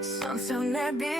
Сонце в небі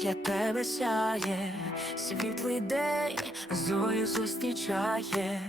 для тебе сяє, світлий день зою зустрічає,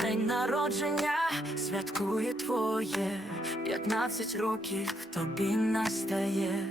день народження святкує твоє, п'ятнадцять років тобі настає.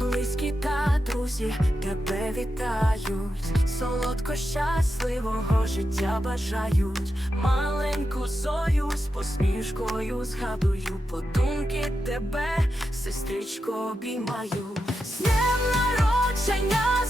Близькі та друзі тебе вітають, солодко щасливого життя бажають, маленьку зою з посмішкою згадую, подумки тебе, сестричко, обіймаю. З днем народження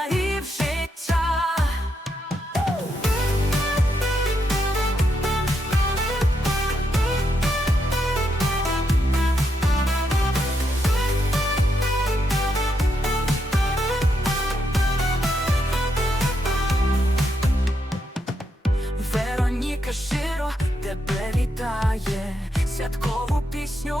тебе вітає, святкову пісню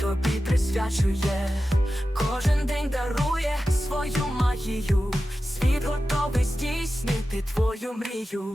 тобі присвячує, кожен день дарує свою магію, світ готовий здійснити твою мрію.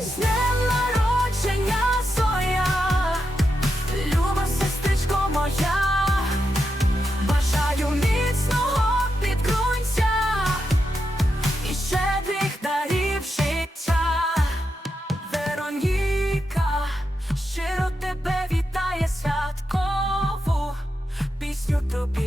З днем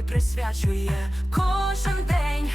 присвячує кожен день,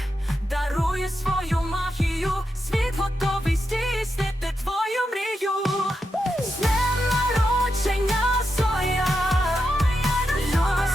дарує свою магію, світ готовий здійснити твою мрію. З днем народження Зоя, люба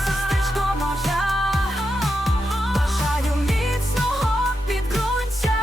бажаю міцного підґрунтя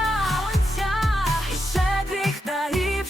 і щедрих дарів.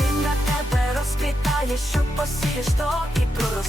Він на тебе розквітає, що посієш, то і проростає.